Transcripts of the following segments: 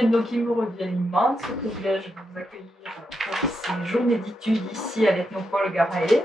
Bien, donc il me revient immense privilège de vous accueillir pour ces journées d'études ici à l'Ethnopole Garaé,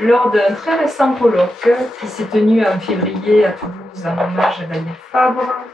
lors d'un très récent colloque qui s'est tenu en février à Toulouse en hommage à Daniel Fabre.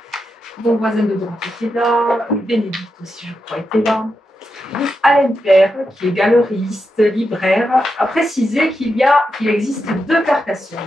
Mon voisin de droite était Bénédicte aussi, je crois, était là. Alain Père, qui est galeriste, libraire, a précisé qu'il qu'il existe deux Carcassonne.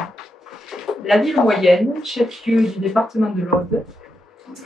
La ville moyenne, chef-lieu du département de l'Aude,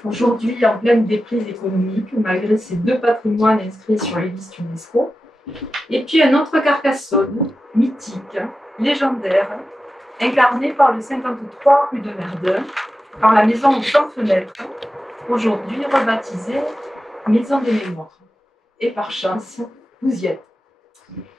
aujourd'hui en pleine déprise économique, malgré ses deux patrimoines inscrits sur les listes UNESCO. Et puis un autre Carcassonne, mythique, légendaire, incarné par le 53 rue de Verdun, par la maison aux 100 fenêtres, aujourd'hui rebaptisée Maison des Mémoires. Et par chance, vous y êtes.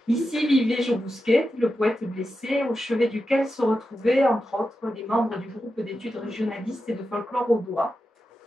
Ici vivait Jo Bousquet, le poète blessé, au chevet duquel se retrouvaient, entre autres, les membres du groupe d'études régionalistes et de folklore au doigt,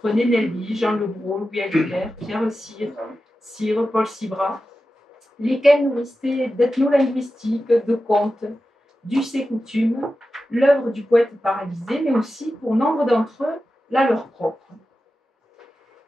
René Nelby, Jean Lebro, Louis Aguilère, Pierre Cyr, Cyr, Paul Cibra, lesquels nourrissaient d'ethnolinguistique, de contes, d'us et coutumes, l'œuvre du poète paralysé, mais aussi, pour nombre d'entre eux, la leur propre.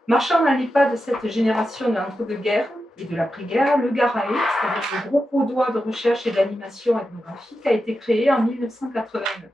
Marchant dans les pas de cette génération d'entre-deux-guerres et de l'après-guerre, le GARAE, c'est-à-dire le groupe doigt de recherche et d'animation ethnographique, a été créé en 1989.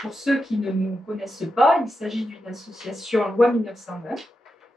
Pour ceux qui ne nous connaissent pas, il s'agit d'une association loi 1909,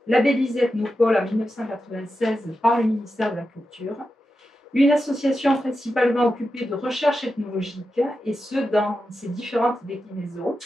labellisée Ethnopole en 1996 par le ministère de la Culture, une association principalement occupée de recherche ethnologique, et ce, dans ses différentes déclinaisons.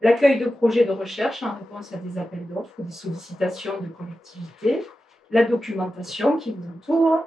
L'accueil de projets de recherche en réponse à des appels d'offres ou des sollicitations de collectivités, la documentation qui vous entoure,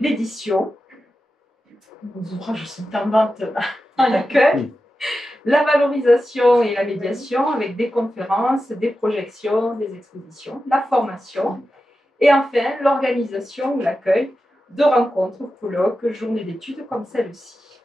l'édition, nos ouvrages sont en vente à l'accueil, la valorisation et la médiation avec des conférences, des projections, des expositions, la formation, et enfin l'organisation ou l'accueil de rencontres, colloques, journées d'études comme celle-ci.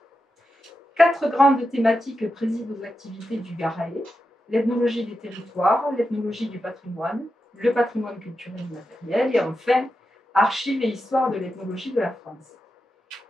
Quatre grandes thématiques président aux activités du GARAE l'ethnologie des territoires, l'ethnologie du patrimoine, le patrimoine culturel et matériel, et enfin archives et histoire de l'ethnologie de la France.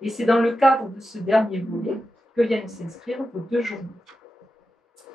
Et c'est dans le cadre de ce dernier volet que viennent s'inscrire vos deux journées.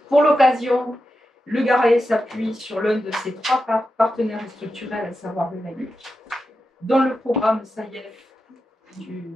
Pour l'occasion, le GARAE s'appuie sur l'un de ses trois partenaires structurels, à savoir le LAIC, dont le programme SAIEF tu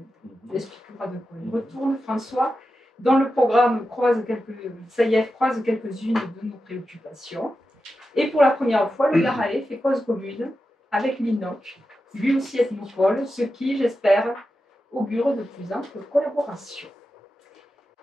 expliqueras de quoi il retourne, François, dont le programme croise croise quelques-unes de nos préoccupations. Et pour la première fois, le GARAE fait cause commune avec l'INOC, lui aussi ethnopole, ce qui, j'espère, augure de plus amples collaborations.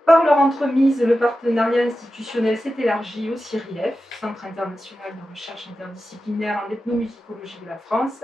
Par leur entremise, le partenariat institutionnel s'est élargi au CIRIEF, Centre international de recherche interdisciplinaire en ethnomusicologie de la France,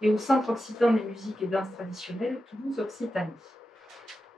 et au Centre occitan des musiques et danses traditionnelles Toulouse-Occitanie.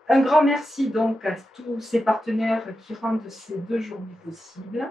Un grand merci donc à tous ces partenaires qui rendent ces deux journées possibles,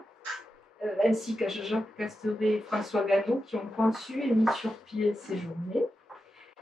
euh, ainsi qu'à Jacques Casteret et François Gannot qui ont conçu et mis sur pied ces journées.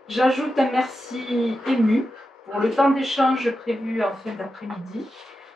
J'ajoute un merci ému pour le temps d'échange prévu en fin d'après-midi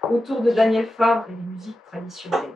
autour de Daniel Favre et les musiques traditionnelles.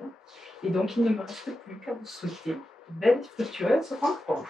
Et donc, il ne me reste plus qu'à vous souhaiter une belle et fructueuse rencontre.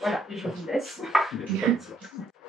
Voilà, et je vous laisse.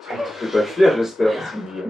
Ça ne te fait pas fier, j'espère, Sylvie.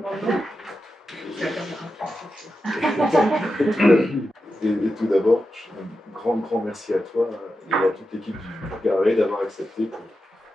Et, et, tout d'abord, un grand, grand merci à toi et à toute l'équipe du Garé d'avoir accepté que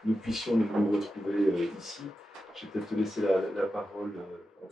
nous puissions nous, nous retrouver euh, ici. Je vais peut-être te laisser la, la parole. Euh,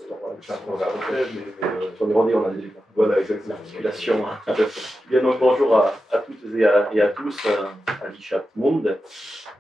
euh, les rendez on a des Voilà, exactement. Articulation. Bien, donc bonjour à, à toutes et à, et à tous, euh, à l'ICHAP Monde.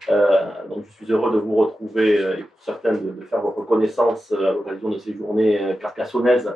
Euh, donc, je suis heureux de vous retrouver et pour certains de, de faire votre connaissance à l'occasion de ces journées carcassonnaises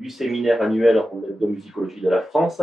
du séminaire annuel en ethnomusicologie de la France,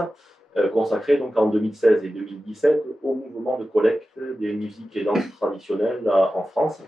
euh, consacré donc en 2016 et 2017 au mouvement de collecte des musiques et danses traditionnelles en France.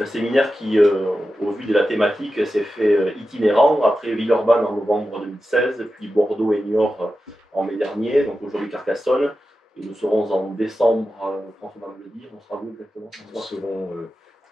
Un séminaire qui, euh, au vu de la thématique, s'est fait euh, itinérant, après Villeurbanne en novembre 2016, puis Bordeaux et Niort euh, en mai dernier, donc aujourd'hui Carcassonne. Et nous serons en décembre, François va me le dire, on sera où exactement Nous serons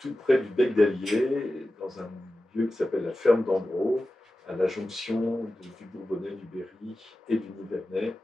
tout près du Bec d'Allier, dans un lieu qui s'appelle la Ferme d'Ambro, à la jonction du Bourbonnais, du Berry et du Nivernais,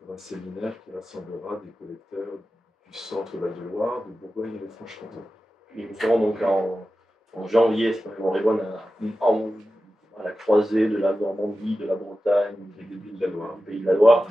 pour un séminaire qui rassemblera des collecteurs du centre Val-de-Loire, de Bourgogne et de Franche-Comté. Nous serons donc en, en janvier, si ma mémoire est bonne, à, en- à la croisée de la Normandie, de la Bretagne, Et des Pays de la Loire. du Pays de la Loire,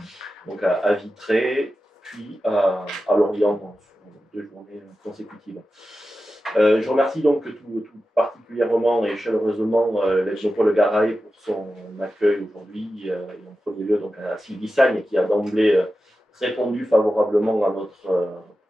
donc à, à Vitré, puis à, Lorient deux journées consécutives. je remercie donc tout, particulièrement et chaleureusement euh, l'Ethnopole Garay pour son accueil aujourd'hui, et en premier lieu donc à Sylvie Sagne qui a d'emblée répondu favorablement à notre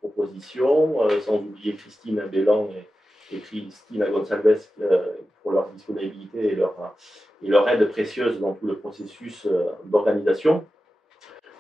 proposition, sans oublier Christine Bellan et, et Christina Gonçalves euh, pour leur disponibilité et leur, aide précieuse dans tout le processus euh, d'organisation.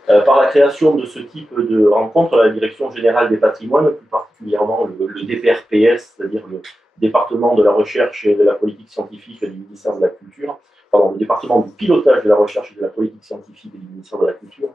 Euh, par la création de ce type de rencontre, la Direction générale des patrimoines, plus particulièrement le, DPRPS, c'est-à-dire le département de la recherche et de la politique scientifique du ministère de la Culture, pardon, le département du pilotage de la recherche et de la politique scientifique du ministère de la Culture,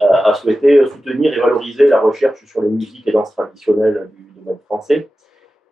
a souhaité soutenir et valoriser la recherche sur les musiques et danses traditionnelles du domaine français,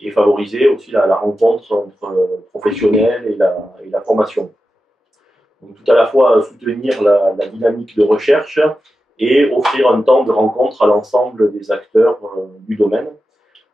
et favoriser aussi la, rencontre entre euh, professionnels et la, formation. Tout à la fois soutenir la, dynamique de recherche et offrir un temps de rencontre à l'ensemble des acteurs euh, du domaine.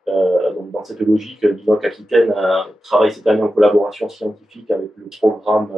Euh, donc, dans cette logique, l'INOC Aquitaine travaille cette année en collaboration scientifique avec le programme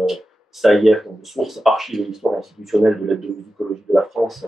SAIF, donc Sources, Archives et Histoire institutionnelle de l'aide de musicologie de la France,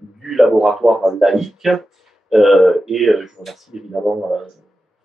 du laboratoire laïque. et je remercie évidemment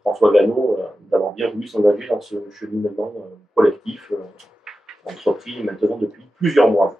François Gano euh, d'avoir bien voulu s'engager dans ce cheminement euh, collectif euh, entrepris maintenant depuis plusieurs mois.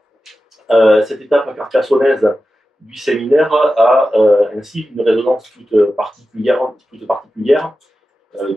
cette étape carcassonnaise du séminaire a ainsi une résonance toute particulière, toute particulière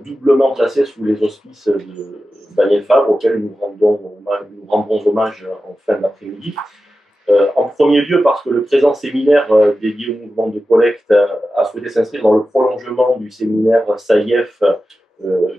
doublement placée sous les auspices de Daniel Fabre, auquel nous rendons, nous rendrons hommage en fin d'après-midi. Euh, en premier lieu, parce que le présent séminaire euh, dédié au mouvement de collecte euh, a souhaité s'inscrire dans le prolongement du séminaire SAIF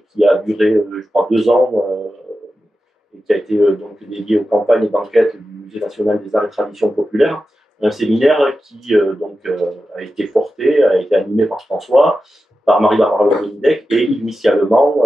qui a duré, je crois, deux ans et qui a été donc dédié aux campagnes d'enquête du Musée national des arts et traditions populaires. Un séminaire qui donc a été porté, a été animé par François, par Marie-Barbara Benidek et initialement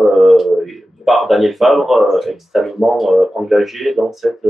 par Daniel Fabre, extrêmement engagé dans cette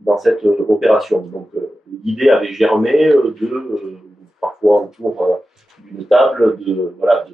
dans cette euh, opération. Donc euh, l'idée avait germé euh, de, parfois autour d'une table, de, voilà,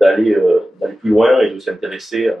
d'aller d'aller plus loin et de s'intéresser à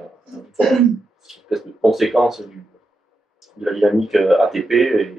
une espèce de conséquence du, de la dynamique ATP et,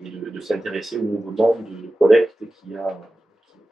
de, s'intéresser au mouvement de, collecte qui a,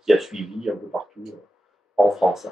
qui, a suivi un peu partout en France.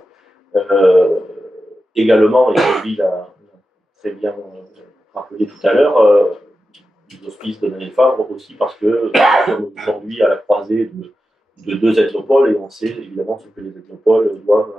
également, et Sylvie l'a très bien rappelé tout à l'heure, hospices de Daniel Favre aussi parce que sommes aujourd'hui à la croisée de, deux ethnopoles et on sait évidemment ce que les ethnopoles doivent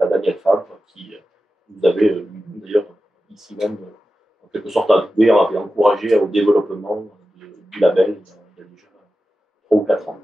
à, Daniel Favre qui nous avait euh, d'ailleurs ici même en quelque sorte adoubé, avait encouragé au développement du label il y a déjà 3 ou 4 ans.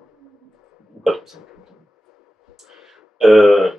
Ou 4 ou 5 euh,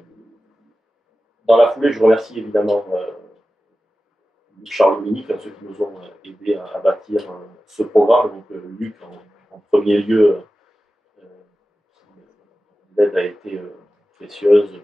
dans la foulée, je remercie évidemment euh, Charles Dominique, ceux qui nous ont euh, aidés à, bâtir euh, ce programme. Donc euh, Luc, en, premier lieu, l'aide a été précieuse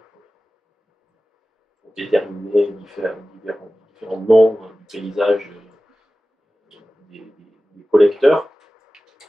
pour déterminer différents, noms du paysage des, collecteurs.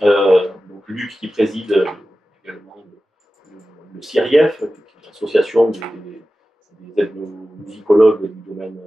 donc Luc qui préside également le, CIRIEF, l'association des, des du domaine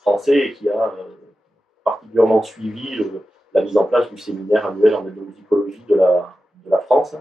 français et qui a euh, particulièrement suivi la mise en place du séminaire annuel en ethnomusicologie de la, de la France.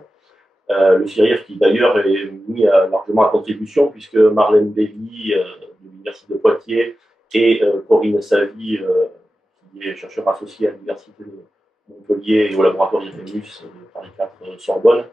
Euh, le CIRIF qui d'ailleurs est mis largement à contribution puisque Marlène euh, de l'Université de Poitiers et Corinne Savy, qui est chercheur associé à l'Université de Montpellier et au laboratoire Irémus de Paris 4 Sorbonne,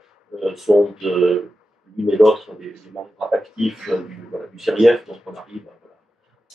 sont l'une et l'autre des, membres actifs du, voilà, du CIRIF, donc on arrive on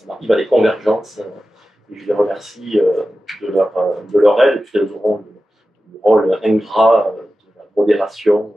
arrive à des convergences. Euh, et je les remercie euh, de leur, euh, de leur aide, puisqu'elles auront le, rôle ingrat de la modération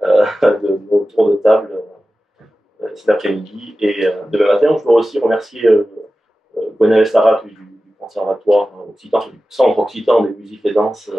de nos tours de table cet après-midi. Et demain matin, je veux aussi remercier Gwenaël Sarat du, Conservatoire Occitan, du Centre Occitan des musiques et danses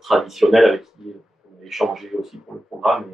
traditionnelles, avec qui on a échangé aussi pour le programme,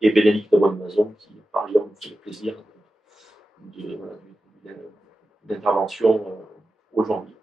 et, Bénédicte de Bonne-Mazon, qui par ailleurs nous fait le plaisir d'intervention euh, aujourd'hui.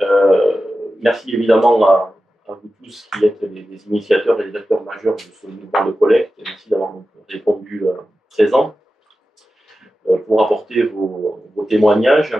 Euh, merci évidemment à, vous tous qui êtes les, initiateurs et les acteurs majeurs de ce mouvement de collecte. Et merci d'avoir répondu euh, présent pour apporter vos, témoignages.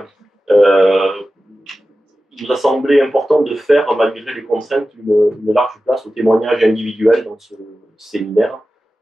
il nous a semblé important de faire, malgré les contraintes, une, large place au témoignage individuel dans ce séminaire,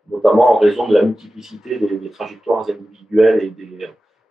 notamment en raison de la multiplicité des, trajectoires individuelles et des,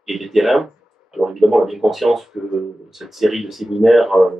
et des, terrains. Alors évidemment, on a bien conscience que cette série de séminaires euh,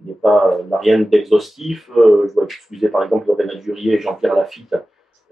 n'est pas n'a rien d'exhaustif. Euh, je vois excuser par exemple Renat Durier et Jean-Pierre Lafitte,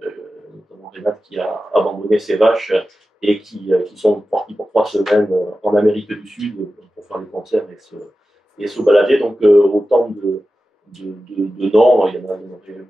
euh, notamment Renat qui a abandonné ses vaches et qui, sont partis pour trois semaines en Amérique du Sud pour faire des concerts et se, et se balader. Donc autant de, de, de, noms, il y en a,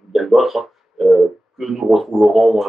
bien d'autres, que nous retrouverons,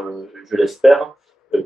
je l'espère,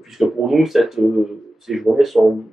puisque pour nous, cette, ces journées sont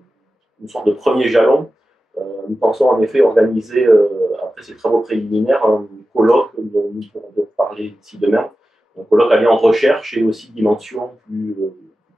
une sorte de premier jalon euh, nous pensons en effet organiser, euh, après ces travaux préliminaires, un colloque dont nous pourrons parler d'ici demain, un colloque alliant recherche et aussi dimension plus euh,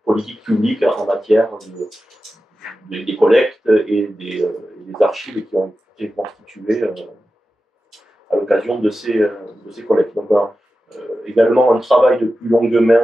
politique publique en matière des collectes et des, archives qui ont été constituées à l'occasion de ces collectes. Donc, également un travail de plus longue main,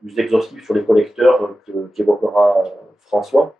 plus exhaustif sur les collecteurs qu'évoquera François.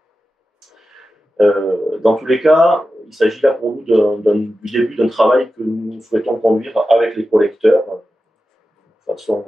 Euh, dans tous les cas, il s'agit là pour nous du début d'un travail que nous souhaitons conduire avec les collecteurs, de façon,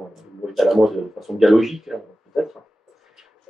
à la de façon dialogique, hein, peut-être.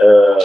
Euh,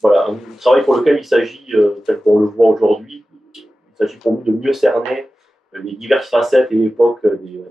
voilà, un travail pour lequel il s'agit, euh, tel qu'on le voit aujourd'hui, il s'agit pour nous de mieux cerner les diverses facettes et époques de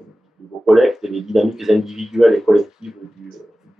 vos collectes et les dynamiques individuelles et collectives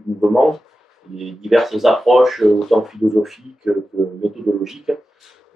mouvement, les diverses approches autant philosophiques que méthodologiques,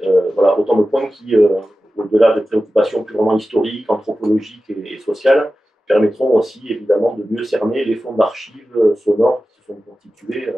euh, voilà, autant de points qui, euh, au-delà de préoccupations purement historiques, anthropologiques et, sociales, permettront aussi évidemment de mieux cerner les fonds d'archives euh, sonores qui se sont constitués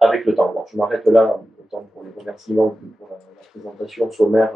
avec le temps. je m'arrête là, autant pour les remerciements que pour la, présentation sommaire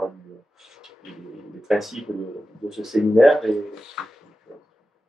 des, principes de, ce séminaire et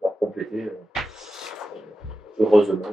va compléter heureusement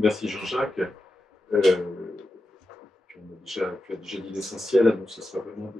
Merci, Jean-Jacques déjà, tu as déjà dit l'essentiel, donc ce sera vraiment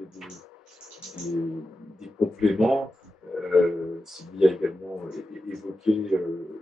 des, compléments. Euh, Sylvie a également évoqué euh,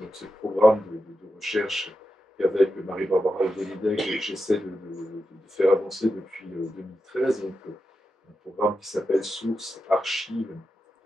donc ce programme de, recherche qu'avec Marie-Barbara que j'essaie de, faire avancer depuis 2013. Euh, donc, un programme qui s'appelle Sources, Archives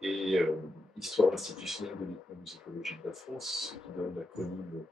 et euh, Histoire institutionnelle de l'ethnomusicologie de la France, ce qui donne l'acronyme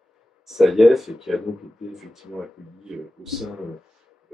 SAIEF et qui a donc été effectivement accueilli euh, au sein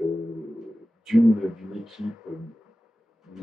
euh, d'une équipe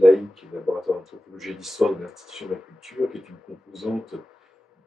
laïque, laboratoire d'anthropologie et d'histoire de l'Institution de la culture, qui est une composante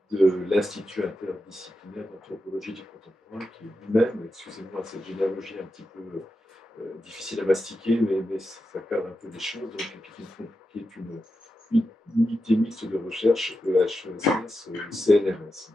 de l'Institut interdisciplinaire d'anthropologie du contemporain, qui est lui-même, excusez-moi, cette généalogie un petit peu difficile à mastiquer, mais, ça cadre un peu les choses, donc qui est une, unité mixte de recherche EHESS-CNRS.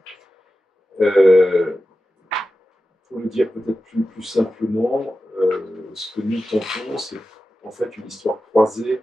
Euh, pour le dire peut-être plus, simplement, euh, ce que nous tentons, c'est en fait une histoire croisée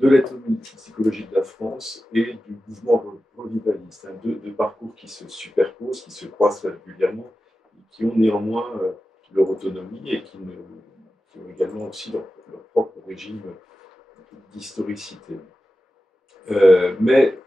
de l'ethnomusicologie de la France et du mouvement revivaliste. Deux, parcours qui se superposent, qui se croisent régulièrement, qui ont néanmoins euh, leur autonomie et qui, ont également aussi leur, propre régime d'historicité. Euh, mais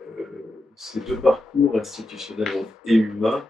ces deux parcours institutionnels et humains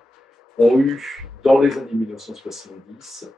ont eu, dans les années 1970,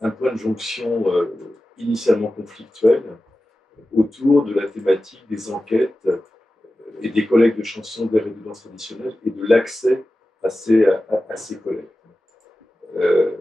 un point de jonction euh, initialement conflictuel autour de la thématique des enquêtes euh, et des collègues de chansons des résidences traditionnelles et de l'accès à ces, à, ces collègues. Euh,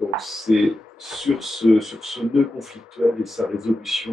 donc c'est sur ce, sur ce nœud conflictuel et sa résolution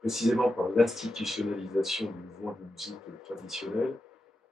précisément par l'institutionnalisation du mouvement de musique traditionnelle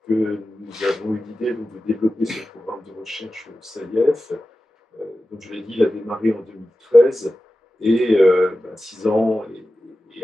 que nous avons eu l'idée de développer ce programme de recherche SAIEF. Euh, donc, je l'ai dit, il a démarré en 2013 et euh, ben, six ans et,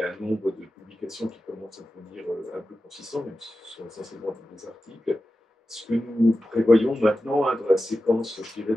un nombre de publications qui commencent à devenir euh, un peu consistants, même si ce sont essentiellement des articles. Ce que nous prévoyons maintenant hein, dans la séquence, je dirais,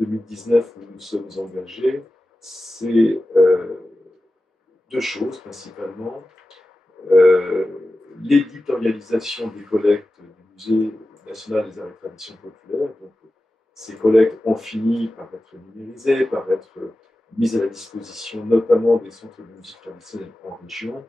2017-2019 où nous sommes engagés, c'est deux choses principalement l'éditorialisation des collectes du Musée national des arts et traditions populaires. Donc, ces collectes ont fini par être numérisées, par être mises à la disposition notamment des centres de musique traditionnelle en région,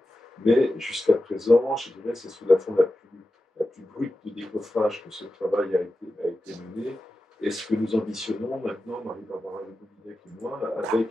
mais jusqu'à présent, je dirais, c'est sous la forme la plus, brute de décoffrage que ce travail a été, mené. Et ce que nous ambitionnons maintenant, Marie-Barbara Le et moi, avec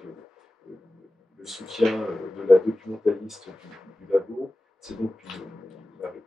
le soutien de la documentaliste du, du labo. C'est donc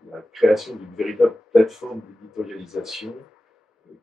la, création d'une véritable plateforme d'éditorialisation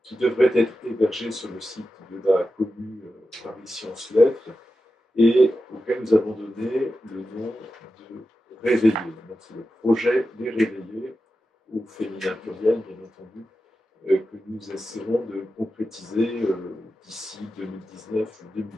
qui devrait être hébergée sur le site de la commune Paris Sciences Lettres et auquel nous avons donné le nom de Réveiller. c'est le projet Les Réveillés, au féminin pluriel, bien entendu, euh, que nous essaierons de concrétiser euh, d'ici 2019 ou 2020.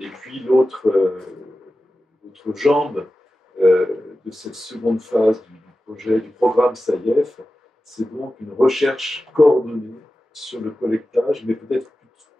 Et puis l'autre euh, jambe de cette seconde phase du, projet, du programme SAIEF, c'est donc une recherche coordonnée sur le collectage, mais peut-être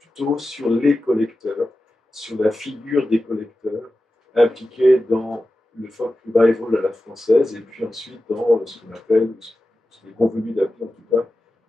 plutôt sur les collecteurs, sur la figure des collecteurs impliqués dans le folk revival à la française, et puis ensuite dans ce qu'on appelle, ce qui est convenu d'appeler en tout cas,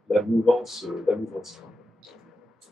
la mouvance, la mouvance.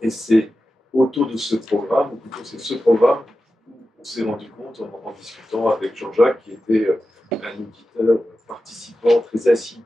Et c'est autour de ce programme, ou plutôt c'est ce programme, où on s'est rendu compte en, discutant avec Jean-Jacques, qui était euh, un auditeur participant très assidu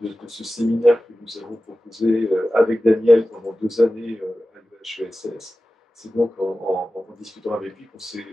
de, ce séminaire que nous avons proposé euh, avec Daniel pendant deux années euh, à l'UHESS. C'est donc en, discutant avec lui qu'on s'est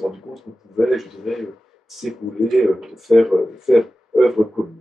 rendu compte qu'on pouvait, je dirais, s'écouler, faire, faire œuvre commune.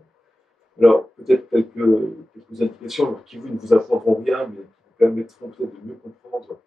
Alors, peut-être quelques, quelques, indications qui vous ne vous apprendront rien, mais permettront peut-être de mieux comprendre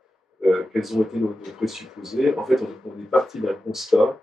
euh, quels ont été nos, présupposés. En fait, on, est parti d'un constat,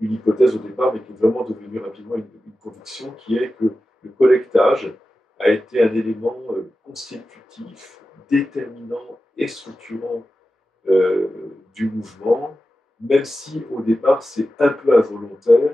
une hypothèse au départ, mais qui est vraiment devenue rapidement une, conviction, qui est que le collectage a été un élément euh, constitutif, déterminant et structurant euh, du mouvement, même si au départ c'est un peu involontaire,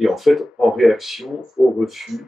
et en fait en réaction au refus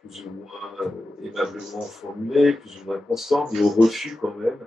plus ou moins euh, aimablement formulé, plus ou moins constant, mais au refus quand même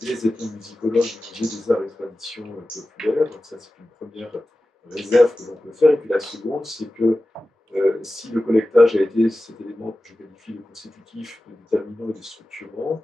des ethnomusicologues du Musée des Arts et Traditions populaires. Donc ça, c'est une première réserve que l'on peut faire. Et puis la seconde, c'est que si le collectage a été cet élément que je qualifie de constitutif, de déterminant et de structurant,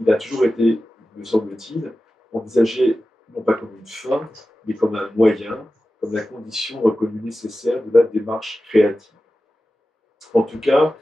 il a toujours été, me semble-t-il, envisagé non pas comme une fin, mais comme un moyen comme la condition reconnue nécessaire de la démarche créative. En tout cas,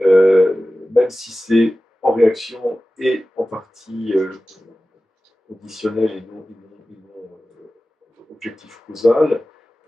euh, même si c'est en réaction et en partie euh, conditionnel et non, euh, objectif causal,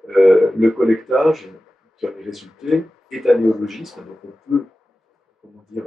le collectage qui en est résulté est un néologisme, donc on peut comment dire,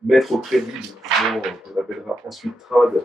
mettre au crédit du appellera ensuite trad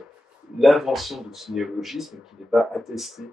l'invention de ce néologisme qui n'est pas attesté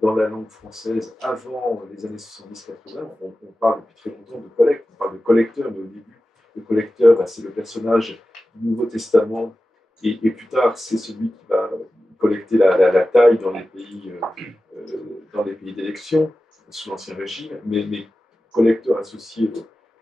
dans la langue française avant les années 70-80. On, parle depuis très longtemps de collecte, parle de collecteur, mais au début, le collecteur, bah, c'est le personnage du Nouveau Testament, et, plus tard, c'est celui qui va collecter la, taille dans les pays, euh, euh, pays d'élection, sous l'Ancien Régime, mais, collecteur associé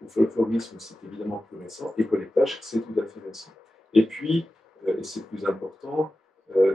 au, folklorisme, c'est évidemment plus récent, et collectage, c'est tout à fait récent. Et puis, euh, et c'est plus important,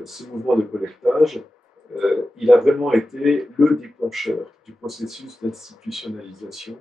ce mouvement de collectage, il a vraiment été le déclencheur du processus d'institutionnalisation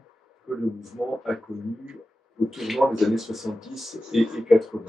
que le mouvement a connu au tournant des années 70 et, 80.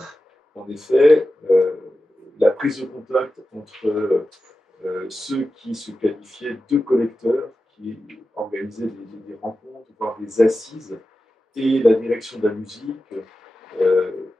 En effet, euh, la prise de contact entre euh, ceux qui se qualifiaient de collecteurs, qui organisaient des, rencontres, voire des assises, et la direction de la musique,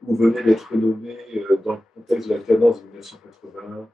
où venait d'être nommé dans le contexte de l'alternance de 1981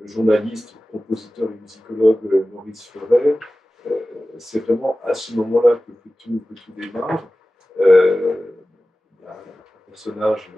le journaliste, compositeur et musicologue euh, Maurice Fleuret, euh, c'est vraiment à ce moment-là que, tout, démarre. Euh, il y a un personnage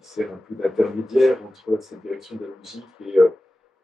qui sert un peu d'intermédiaire entre cette direction de la musique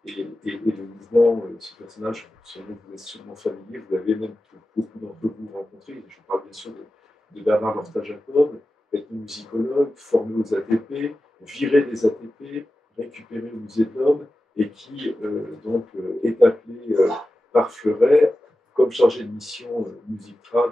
et, le mouvement. Ce personnage, son nom vous est sûrement familier, vous l'avez même beaucoup d'entre vous rencontré. Je parle bien sûr de, Bernard Lorta-Jacob, ethnomusicologue, formé aux ATP, viré des ATP, récupéré au musée de l'homme et qui euh, donc euh, est appelé euh, par Fleuret comme chargé de mission musique trad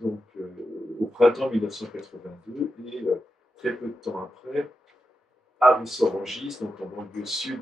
donc au printemps 1982 et très peu de temps après à Rissorangis, donc en banlieue sud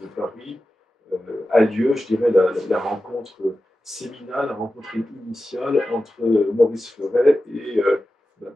de, Paris, a lieu, je dirais, la, rencontre séminale, la rencontre initiale entre Maurice Fleuret et ben,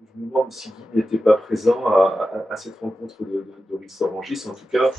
je me demande si Guy n'était pas présent à, cette rencontre de, de, Rissorangis. En tout cas,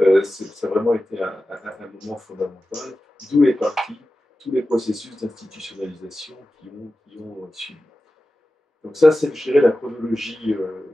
euh, ça a vraiment été un, moment fondamental, d'où est parti tous les processus d'institutionnalisation qui ont, qui ont suivi. Donc ça, c'est, je dirais, la chronologie euh,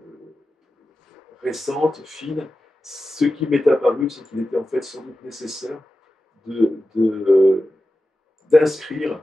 récente, fine. ce qui m'est apparu, c'est qu'il était en fait sans doute nécessaire d'inscrire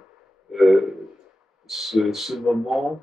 de, ce, ce, moment,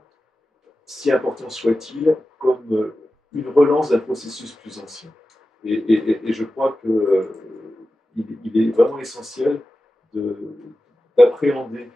si important soit-il, comme une relance d'un processus plus ancien. Et, je crois qu'il euh, il est vraiment essentiel d'appréhender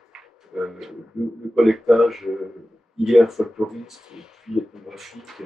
euh, le, collectage euh, hier folkloriste puis ethnographique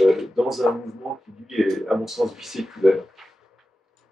euh, dans un mouvement qui, lui, est, à mon sens, biséculaire.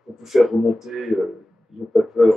On peut faire remonter, n'ayons pas peur,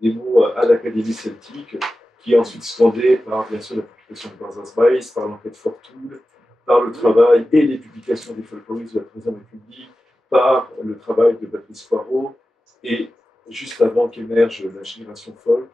des mots à l'Académie celtique, qui est ensuite scandé par, bien sûr, la publication de Barzas par l'enquête Fortoul, par le travail et les publications des folkloristes de la Troisième République, par le travail de Patrice Poirot, et juste avant qu'émerge la génération folk,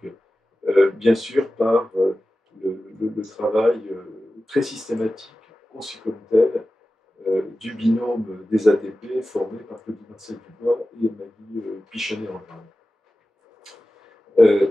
euh, bien sûr par euh, le, travail euh, très systématique, conçu comme tel, du binôme des ADP formé par Claudie Marcel Dubois et Maggie pichonnet en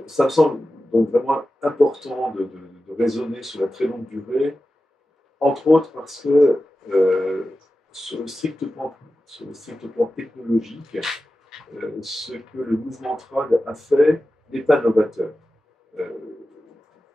ça me semble donc vraiment important de, raisonner sur la très longue durée, entre autres parce que sur, le strict plan, sur le strict plan technologique, ce que le mouvement trad a fait n'est pas novateur. Euh,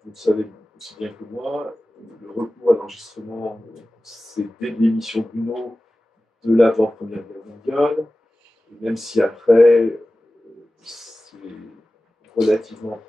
vous le savez aussi bien que moi, le recours à l'enregistrement, c'est dès l'émission Bruno de l'avant-première guerre mondiale, même si après, c'est relativement.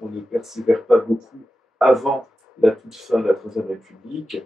On ne persévère pas beaucoup avant la toute fin de la Troisième République.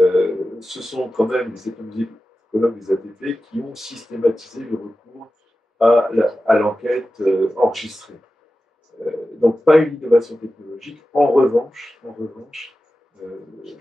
Euh, ce sont quand même les des ATP qui ont systématisé le recours à l'enquête euh, enregistrée. Euh, donc pas une innovation technologique. En revanche, en revanche euh,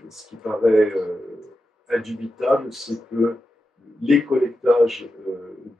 ce qui paraît indubitable, c'est que les collectages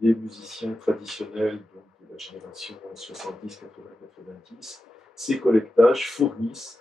des musiciens traditionnels donc de la génération 70, 80, 90, ces collectages fournissent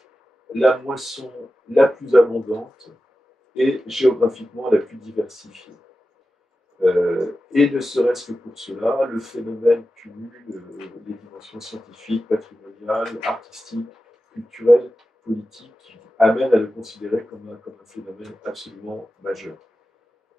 la moisson la plus abondante et géographiquement la plus diversifiée. Euh, et ne serait-ce que pour cela, le phénomène cumule euh, les dimensions scientifiques, patrimoniales, artistiques, culturelles, politiques, qui amènent à le considérer comme un, phénomène absolument majeur.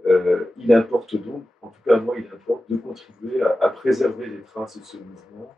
Euh, il importe donc, en tout cas moi, il importe de contribuer à, préserver les traces de ce mouvement,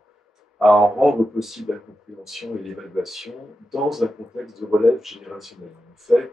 à en rendre possible la compréhension et l'évaluation dans un contexte de relève générationnel. En effet,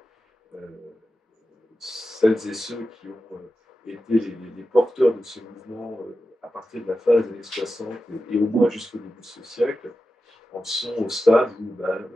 celles et ceux qui ont étaient les, porteurs de ce mouvement euh, à partir de la fin des années 60 et, au moins jusqu'au début de ce siècle, en sont au stade où ben,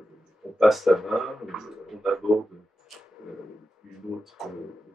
on passe la main, euh, on aborde euh, une autre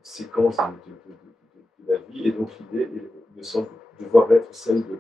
séquence de, la vie, et donc l'idée me semble devoir être celle de,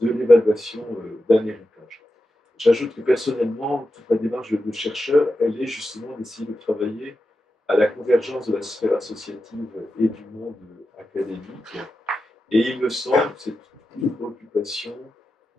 de l'évaluation d'un héritage. J'ajoute que personnellement, toute ma démarche de chercheur, elle est justement d'essayer de travailler à la convergence de la sphère associative et du monde Et il me semble que c'est une préoccupation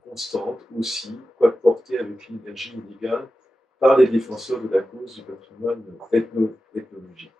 constante aussi, quoique portée avec une énergie inégale, par les défenseurs de la cause du patrimoine ethnologique.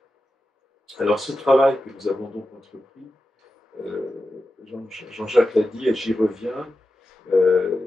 Alors ce travail que nous avons donc entrepris, euh, Jean-Jacques l'a dit et j'y reviens, euh,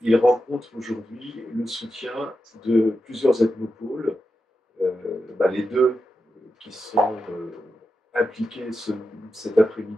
il rencontre aujourd'hui le soutien de plusieurs ethnopoles, euh, bah, les deux qui sont euh, impliqués cet après-midi,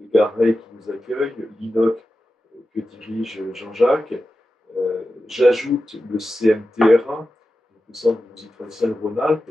les Garrets qui nous accueillent, l'INOC euh, que dirige Jean-Jacques. Euh, j'ajoute le CMTRA, le Centre de musique traditionnelle Rhône-Alpes,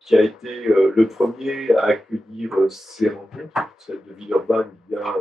qui a été le premier à accueillir ces rencontres, celle de Villeurbanne il y a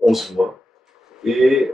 11 mois. Et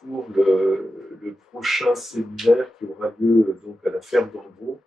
pour le, prochain séminaire qui aura lieu donc à la ferme d'Ambro,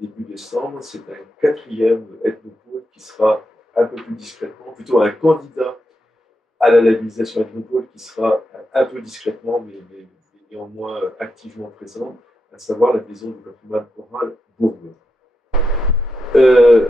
début décembre, c'est un quatrième ethnopole qui sera un peu plus discrètement, plutôt un candidat à la labellisation ethnopole qui sera un peu discrètement, mais, néanmoins activement présent, à savoir la maison du patrimoine oral Bourgogne. Euh,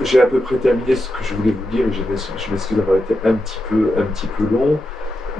j'ai à peu près terminé ce que je voulais vous dire, et je m'excuse d'avoir été un petit peu, un petit peu long.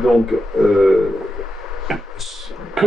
Donc, euh,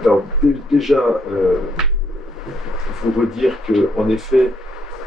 alors, déjà, euh, faut redire qu'en effet,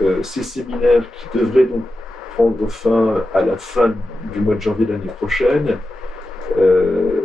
euh, ces séminaires qui devraient donc prendre fin à la fin du mois de janvier l'année prochaine euh,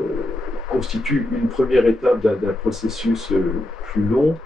constituent une première étape d'un processus euh, plus long.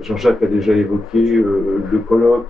Jean-Jacques a déjà évoqué le colloque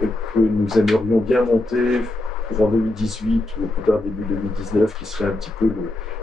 que nous aimerions bien monter pour en 2018 ou plus tard début 2019, qui serait un petit peu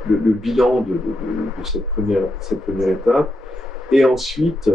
le, bilan de, cette, première, cette première étape. Et ensuite,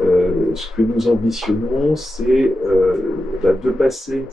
ce que nous ambitionnons, c'est euh, bah, de passer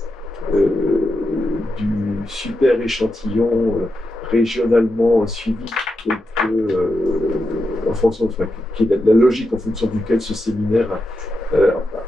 euh, du super échantillon régionalement suivi, en fonction, qui est la, logique en fonction duquel ce séminaire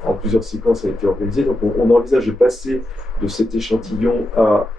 en plusieurs séquences a été organisé. Donc on, envisage de passer de cet échantillon à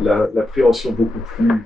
l'appréhension beaucoup plus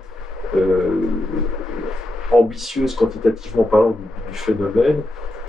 ambitieuse quantitativement parlant du phénomène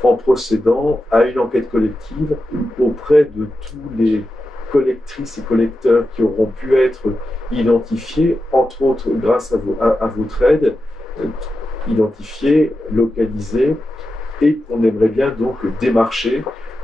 en procédant à une enquête collective auprès de tous les collectrices et collecteurs qui auront pu être identifiés, entre autres grâce à, votre aide, euh, identifiés, localisés, et qu'on aimerait bien donc démarcher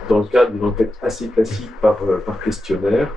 dans le cadre d'une enquête assez classique par, euh, questionnaire,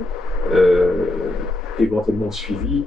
euh, éventuellement suivie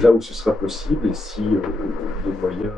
là où ce sera possible et si les moyens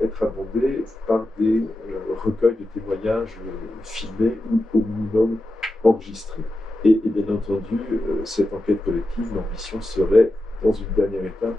être abondés par des euh, recueils de témoignages euh, filmés ou au minimum enregistrés. Et, bien entendu, euh, cette enquête collective, l'ambition serait, dans une dernière étape,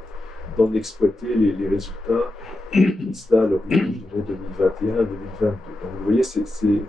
d'en exploiter les, résultats qui se à l'horizon 2021-2022. Donc vous voyez, c'est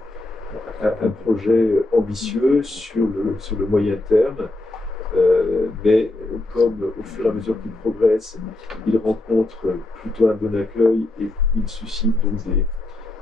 un, projet ambitieux sur le, sur le moyen terme. Euh, mais comme au fur et à mesure qu'il progresse, il rencontre plutôt un bon accueil et il suscite donc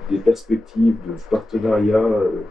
des, perspectives de partenariat euh,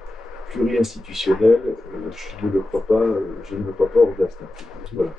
pluri-institutionnel, euh, je ne le crois pas, je ne le crois pas au destin. Voilà.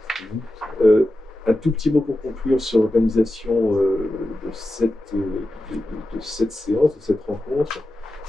un tout petit mot pour conclure sur l'organisation de, cette, de, cette séance, de cette rencontre.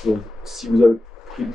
Donc, si vous avez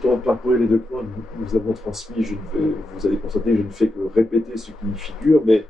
temps de parcourir les documents que nous avons transmis, vous allez constater je ne fais que répéter ce qui y figure, mais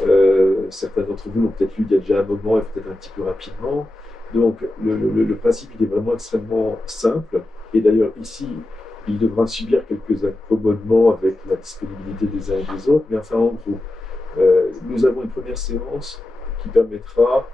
euh, certains d'entre vous l'ont peut-être lu il y a déjà un moment et peut-être un petit peu rapidement. Donc le, principe, est vraiment extrêmement simple. Et d'ailleurs, ici, il devra subir quelques accommodements avec la disponibilité des uns et des autres. Mais enfin, en gros, euh, nous avons une première séance qui permettra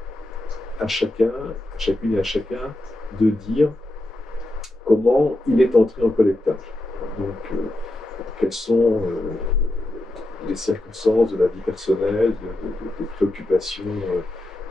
à chacun, à chacune et à chacun de dire comment il est entré en collectage. Donc, euh, quelles sont euh, les circonstances de la vie personnelle, des préoccupations euh,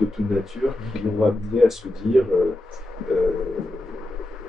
de toute nature qui l'ont amené à se dire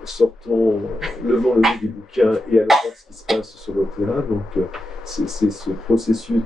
sortons, levons le nez du bouquin et allons voir ce qui se passe sur le terrain. Donc, c'est ce processus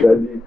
d'aller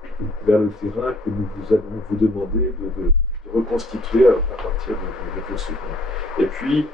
vers le terrain que nous, allons vous demander de, reconstituer à, partir de, vos souvenirs. Et puis,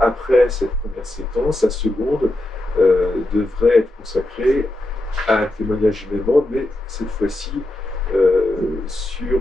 après cette première séquence, la seconde euh, devrait être consacrée à un témoignage humain, mais cette fois-ci euh, sur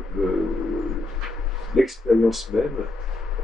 l'expérience même,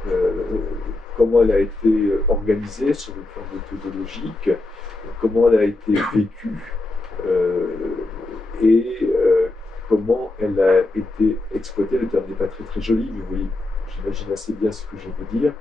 euh, comment elle a été organisée sur le plan méthodologique, comment elle a été vécue et comment elle a été exploitée. Le terme n'est pas très très joli, mais oui, j'imagine assez bien ce que je veux dire.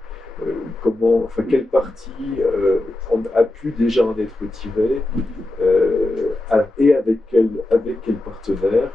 Euh, comment, enfin, quelle partie euh, a pu déjà en être tirée euh, et avec quel, avec quel partenaire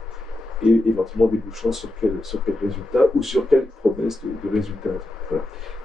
et éventuellement débouchant sur quel, sur quel résultat ou sur quelle promesse de, résultat.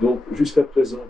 Donc jusqu'à présent,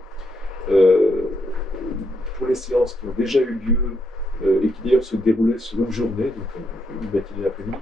pour les séances qui ont déjà eu lieu et qui d'ailleurs se déroulaient sur une journée, donc une matinée l'après-midi,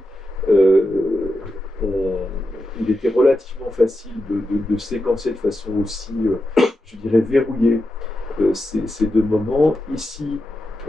il était relativement facile de, séquencer de façon aussi, euh, je dirais, verrouillée euh, ces, deux moments. Ici,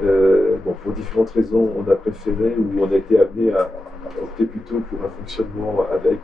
euh, bon, pour différentes raisons, on a préféré ou on a été amené à, opter plutôt pour un fonctionnement avec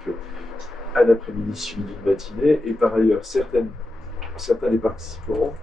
un après-midi suivi d'une matinée. Et par ailleurs, certains des participants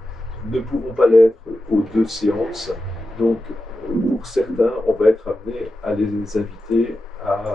ne pourront pas l'être aux deux séances. Donc, pour certains, on va être amené à les inviter à,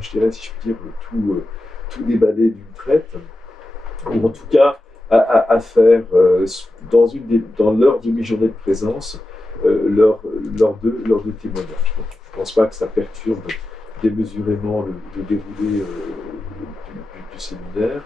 je dirais, si je puis dire, tout, tout déballer d'une traite, ou en tout cas à, faire euh, dans, une dans leur demi-journée de présence euh, leur, leur, deux, leur deux témoignages. je ne pense pas que ça perturbe démesurément le, déroulé euh, du, séminaire.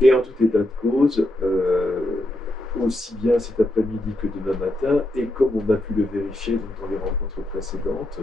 Et en tout état de cause, aussi bien cet après-midi que demain matin, et comme on a pu le vérifier dans les rencontres précédentes,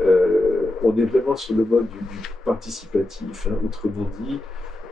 euh, on est vraiment sur le mode du, participatif. Hein. Autrement dit,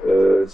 euh,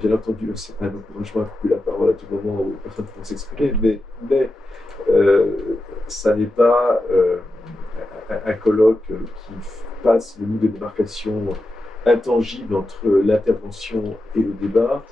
bien entendu, c'est pas un encouragement à couper la parole à tout moment aux personnes qui vont s'exprimer, mais, mais ça n'est pas un, colloque qui passe le niveau de démarcation intangible entre l'intervention et le débat.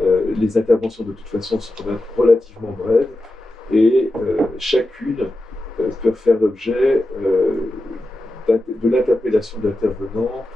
Les interventions, de toute façon, sont relativement brèves et chacune peut faire l'objet de l'interpellation de l'intervenant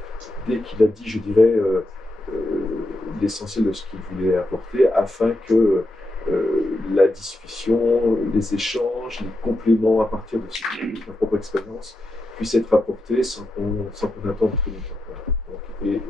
dès qu'il a dit, je dirais, euh, euh, l'essentiel de ce qu'il voulait apporter, afin que euh, la discussion, les échanges, les compléments à partir de, sa propre expérience puissent être apportés sans qu'on attende très longtemps. et,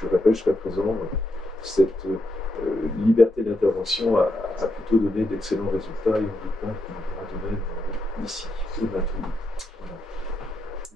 je, rappelle jusqu'à présent, cette liberté d'intervention a, plutôt donné d'excellents résultats et on doute pas qu'il va donner ici et maintenant.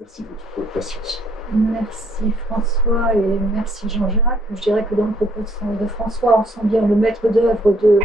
Merci de votre patience. Merci François et merci Jean-Jacques. Je dirais que dans le propos de François, on sent bien le maître d'œuvre de,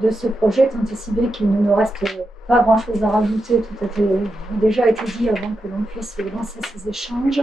de ce projet, tant et si qu'il ne nous reste pas grand-chose à rajouter. Tout a déjà été dit avant que l'on puisse lancer ces échanges.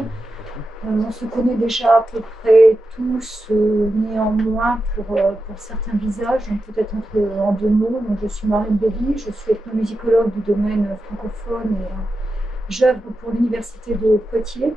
Euh, on se connaît déjà à peu près tous, euh, néanmoins pour, euh, pour certains visages, peut-être en deux mots. Donc, je suis Marine Belly, je suis ethnomusicologue du domaine francophone et j'œuvre pour l'Université de Poitiers.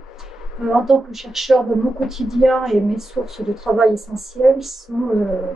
Euh, en tant que chercheur, de mon quotidien et mes sources de travail essentielles sont euh,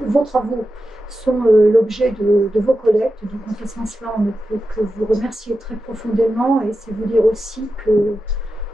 vos travaux sont euh, l'objet de, vos collectes. Donc en ce sens-là, on ne peut que vous remercier très profondément et c'est vous dire aussi que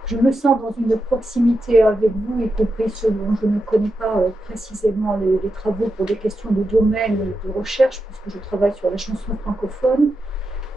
je me sens dans une proximité avec vous, y compris ceux dont je ne connais pas précisément les, travaux pour des questions de domaine de recherche, puisque je travaille sur la chanson francophone.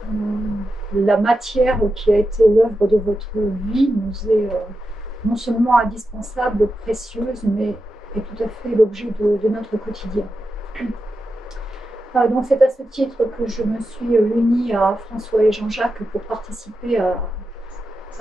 Euh, la matière qui a été l'œuvre de votre vie nous est euh, non seulement indispensable, précieuse, mais est tout à fait l'objet de, notre quotidien. Euh, donc c'est à ce titre que je me suis unie à François et Jean-Jacques pour participer à,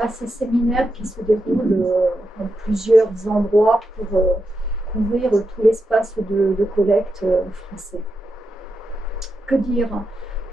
ces séminaires qui se déroulent en plusieurs endroits pour couvrir tout l'espace de, collecte français. Que dire?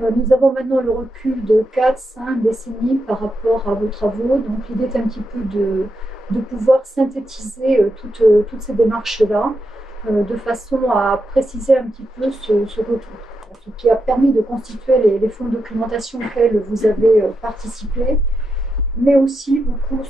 Euh, nous avons maintenant le recul de 4-5 décennies par rapport à vos travaux. Donc l'idée est un petit peu de, de pouvoir synthétiser euh, toutes, euh, toutes ces démarches-là de façon à préciser un petit peu ce, retour. Ce qui a permis de constituer les, fonds de documentation auxquels vous avez participé. Mais aussi, beaucoup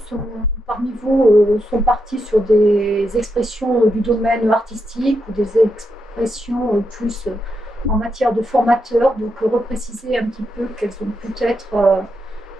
parmi vous sont partis sur des expressions du domaine artistique ou des expressions plus en matière de formateurs, donc repréciser un petit peu quelles sont peut-être euh,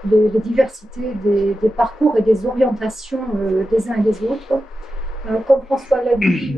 les, diversités des, parcours et des orientations euh, des uns et des autres. Euh, comme François l'a dit,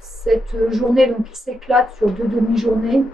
cette journée donc, s'éclate sur deux demi-journées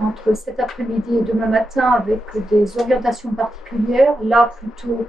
entre cet après-midi et demain matin avec des orientations particulières. Là, plutôt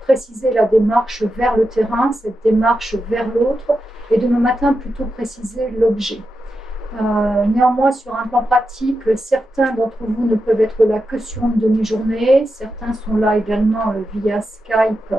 préciser la démarche vers le terrain, cette démarche vers l'autre, et demain matin, plutôt préciser l'objet. Euh, néanmoins, sur un plan pratique, certains d'entre vous ne peuvent être là que sur une demi-journée. Certains sont là également euh, via Skype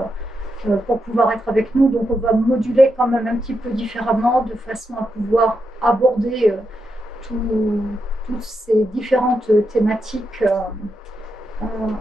euh, pour pouvoir être avec nous. Donc, on va moduler quand même un petit peu différemment de façon à pouvoir aborder ces différentes thématiques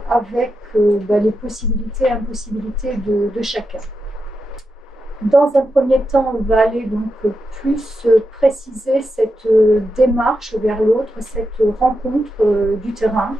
avec bah, les possibilités et impossibilités de chacun. Dans un premier temps, on va aller donc plus préciser cette euh, démarche vers l'autre, cette rencontre euh, du terrain.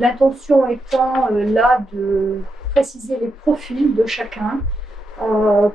L'intention étant euh, là de préciser les profils de chacun,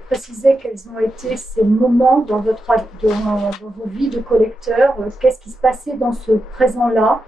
préciser quels ont été ces moments dans, votre, dans, vos vies de collecteur, qu'est-ce qui se passait dans ce présent-là,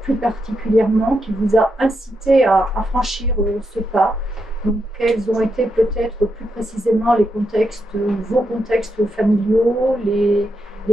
plus particulièrement, qui vous a incité à franchir ce pas. Donc, quels ont été peut-être plus précisément les contextes, vos contextes familiaux, les,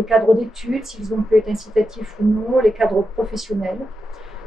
cadres d'études, s'ils ont pu être incitatifs ou non, les cadres professionnels.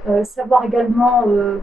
Euh, savoir également euh,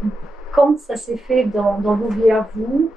quand ça s'est fait dans, vos vies à vous,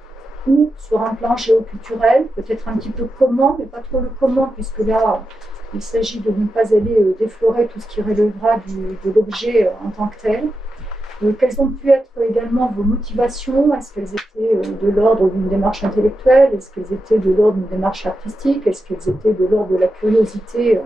ou sur un plan géoculturel, peut-être un petit peu comment, mais pas trop le comment, puisque là, il s'agit de ne pas aller euh, déflorer tout ce qui relèvera de l'objet en tant que tel. Euh, quelles ont pu être également vos motivations? Est-ce qu'elles étaient euh, de l'ordre d'une démarche intellectuelle? Est-ce qu'elles étaient de l'ordre d'une démarche artistique? Est-ce qu'elles étaient de l'ordre de la curiosité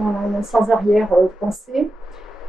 euh, sans arrière-pensée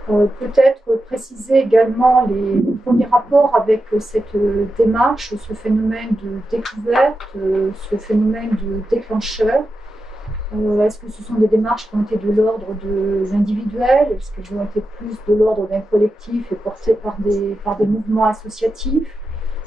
Peut-être préciser également les premiers rapports avec cette démarche, ce phénomène de découverte, ce phénomène de déclencheur. Euh, Est-ce que ce sont des démarches qui ont été de l'ordre de l'individuel? Est-ce qu'elles ont été plus de l'ordre d'un collectif et portées par des, par des mouvements associatifs?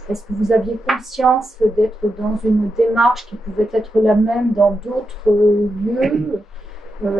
Est-ce que vous aviez conscience d'être dans une démarche qui pouvait être la même dans d'autres lieux? Euh,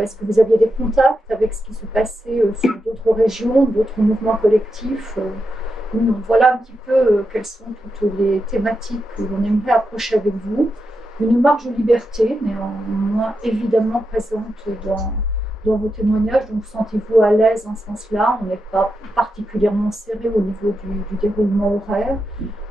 Est-ce que vous aviez des contacts avec ce qui se passait euh, sur d'autres régions, d'autres mouvements collectifs Euh, Voilà un petit peu euh, quelles sont toutes les thématiques que l'on aimerait approcher avec vous. Une marge de liberté, néanmoins évidemment présente dans, dans vos témoignages. Donc sentez-vous à l'aise en ce sens-là. On n'est pas particulièrement serré au niveau du, du déroulement horaire.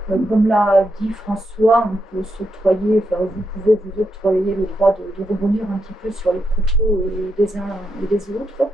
Euh, comme l'a dit François, on peut s'octroyer, enfin vous pouvez vous octroyer le droit de, rebondir un petit peu sur les propos euh, des uns et des autres.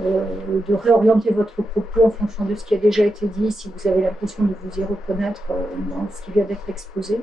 Euh, de réorienter votre propos en fonction de ce qui a déjà été dit, si vous avez l'impression de vous y reconnaître dans ce qui vient d'être exposé.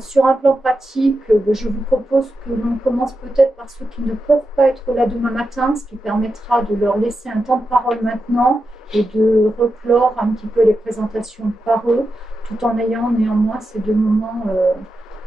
Sur un plan pratique, euh, je vous propose que l'on commence peut-être par ceux qui ne peuvent pas être là demain matin, ce qui permettra de leur laisser un temps de parole maintenant et de reclore un petit peu les présentations par eux, tout en ayant néanmoins ces deux moments euh,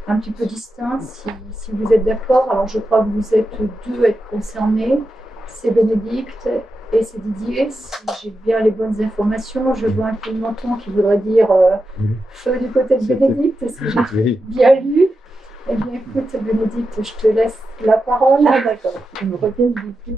un petit peu distincts, si, si vous êtes d'accord. Alors je crois que vous êtes deux à être concernés, c'est Bénédicte et c'est Didier. Si j'ai bien les bonnes informations, je vois un clignotant qui voudrait dire euh, feu du côté de Bénédicte. Si j'ai Oui. bien lu. Eh bien, écoute, Bénédicte, je te laisse la parole. Ah d'accord, je me reviens du.